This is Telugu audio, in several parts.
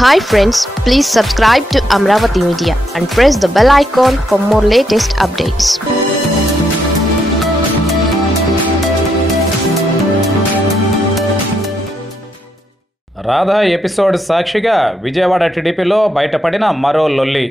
Hi friends please subscribe to Amaravati media and press the bell icon for more latest updates Radha episode సాక్షిగా విజయవాడ టీడీపీలో బయటపడిన మరో లొల్లి.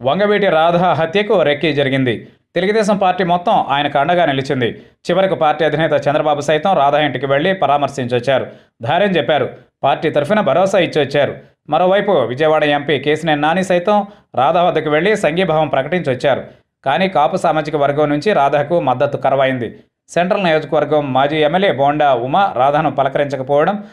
వంగవీటి రాధ హత్యకు రెక్కి జరిగింది. తెలుగుదేశం పార్టీ మొత్తం ఆయనకు అండగా నిలిచింది. చివరకు పార్టీ అధినేత చంద్రబాబు సైతం రాధా ఇంటికి వెళ్ళి పరామర్శించొచ్చారు. ధైర్యం చెప్పారు. పార్టీ తరఫున భరోసా ఇచ్చొచ్చారు. మరోవైపు విజయవాడ ఎంపీ కేసినేని నాని సైతం రాధా వద్దకు వెళ్ళి సంఘీభావం ప్రకటించొచ్చారు. కానీ కాపు సామాజిక వర్గం నుంచి రాధాకు మద్దతు కరవైంది. సెంట్రల్ నియోజకవర్గం మాజీ ఎమ్మెల్యే బోండా ఉమ రాధాను పలకరించకపోవడం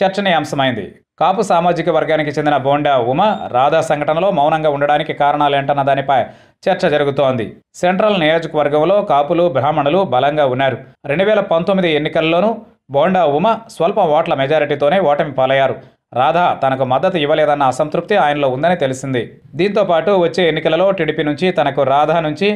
చర్చనీయాంశమైంది. కాపు సామాజిక వర్గానికి చెందిన బోండా ఉమ రాధా సంఘటనలో మౌనంగా ఉండడానికి కారణాలేంటన్న దానిపై చర్చ జరుగుతోంది. సెంట్రల్ నియోజకవర్గంలో కాపులు బ్రాహ్మణులు బలంగా ఉన్నారు. రెండు వేల పంతొమ్మిది ఎన్నికల్లోనూ బోండా ఉమ స్వల్ప ఓట్ల మెజారిటీతోనే ఓటమి పాలయ్యారు. రాధా తనకు మద్దతు ఇవ్వలేదన్న అసంతృప్తి ఆయనలో ఉందని తెలిసింది. దీంతో పాటు వచ్చే ఎన్నికలలో టీడీపీ నుంచి తనకు రాధా నుంచి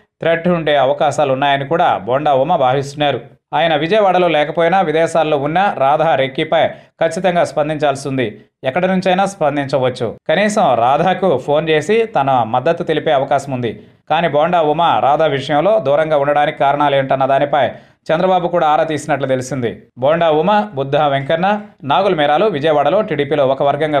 థ్రెట్ ఉండే అవకాశాలు ఉన్నాయని కూడా బోండా ఉమ భావిస్తున్నారు. ఆయన విజయవాడలో లేకపోయినా విదేశాల్లో ఉన్న రాధా రెక్కిపై ఖచ్చితంగా స్పందించాల్సింది. ఎక్కడి నుంచైనా స్పందించవచ్చు. కనీసం రాధాకు ఫోన్ చేసి తన మద్దతు తెలిపే అవకాశం ఉంది. కానీ బోండా ఉమా రాధా విషయంలో దూరంగా ఉండడానికి కారణాలు ఏంటన్న దానిపై చంద్రబాబు కూడా ఆరా తీసినట్లు తెలిసింది. బోండా ఉమ బుద్ధ వెంకన్న నాగుల మేరాలు విజయవాడలో టీడీపీలో ఒక వర్గంగా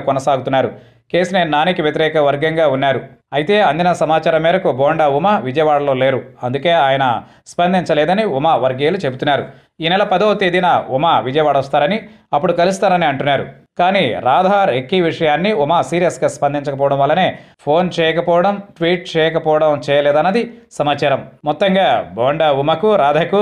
కొనసాగుతున్నారు. కేసినేని నానికి వ్యతిరేక వర్గంగా ఉన్నారు. అయితే అందిన సమాచారం మేరకు బోండా ఉమ విజయవాడలో లేరు. అందుకే ఆయన స్పందించలేదని ఉమ వర్గీయులు చెబుతున్నారు. ఈ నెల పదవ తేదీన ఉమ విజయవాడ వస్తారని అప్పుడు కలుస్తారని అంటున్నారు. కానీ రాధార్ ఎక్కి విషయాన్ని ఉమా సీరియస్గా స్పందించకపోవడం వల్లనే ఫోన్ చేయకపోవడం ట్వీట్ చేయకపోవడం చేయలేదన్నది సమాచారం. మొత్తంగా బోండా ఉమకు రాధకు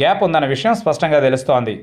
గ్యాప్ ఉందన్న విషయం స్పష్టంగా తెలుస్తోంది.